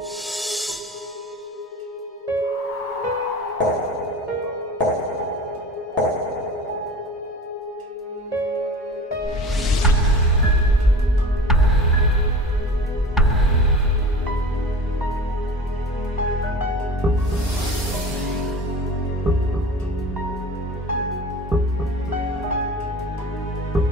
you